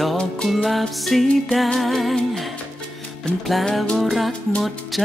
ดอกกุหลาบสีแดง มันแปลว่ารักหมดใจ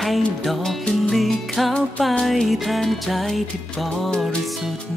ให้ดอกลิลลี่ขาวไปแทนใจที่บริสุทธิ์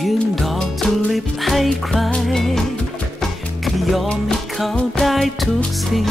ยื่นดอกทุลิปให้ใคร คือยอมให้เขาได้ทุกสิ่ง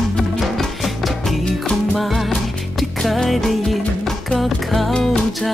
จะกี่ความหมายที่เคยได้ยินก็เข้าใจ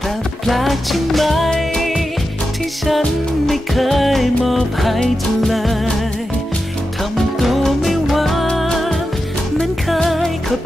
แต่แปลกใช่ไหม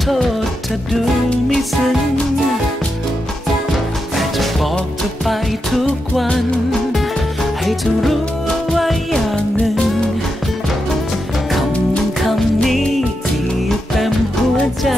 โทษเธอดูไม่ซึ้งแต่จะบอกเธอไปทุกวัน ให้เธอรู้เอาไว้อย่างหนึ่งคำคำนี้ที่เต็มหัวใจ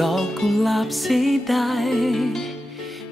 ดอกกุหลาบสีใด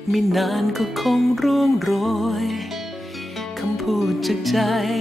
ไม่นานก็คงร่วงโรย คำพูดจากใจ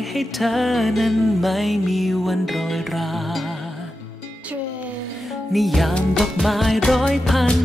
ให้เธอนั้นไม่มีวันโรยรา นิยามดอกไม้ร้อยพัน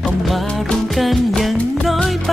เอามารวมกันยังน้อยไป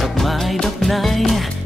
ดอกไม้ดอกไหน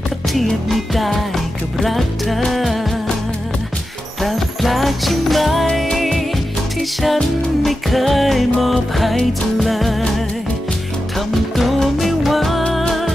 ก็เทียบไม่ได้กับรักเธอแต่แปลกใช่ไหม ที่ฉันไม่เคยมอบให้เธอเลยทำตัวไม่หวา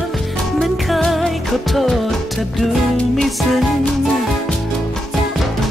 นเหมือนเคยขอโทษเธอดูไม่ซึ้ง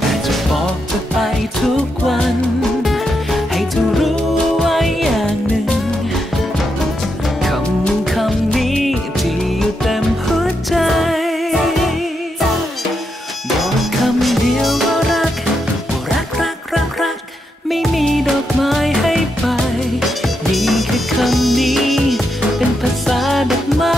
แต่จะบอกเธอไปทุกวัน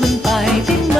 มันไปได้ไหม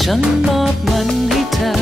ฉันมอบมันให้เธอ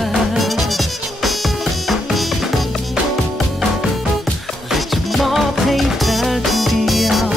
และจะมอบให้เธอคนเดียว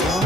บ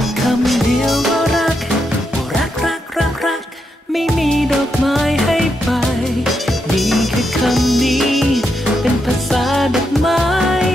ดอกไม้ให้ไป มีแค่คำนี้ เป็นภาษาดอกไม้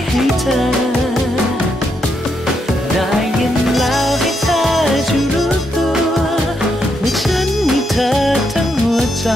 ให้เธอ ได้ยินแล้วให้เธอช่วยรู้ตัวว่าฉันมีเธอทั้งหัวใจ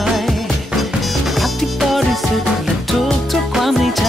รักที่บริสุทธิ์และทุกทุกความในใจ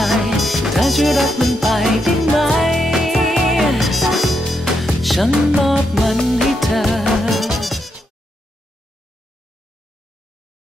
เธอช่วยรับมันไปได้ไหม ฉันมอบมัน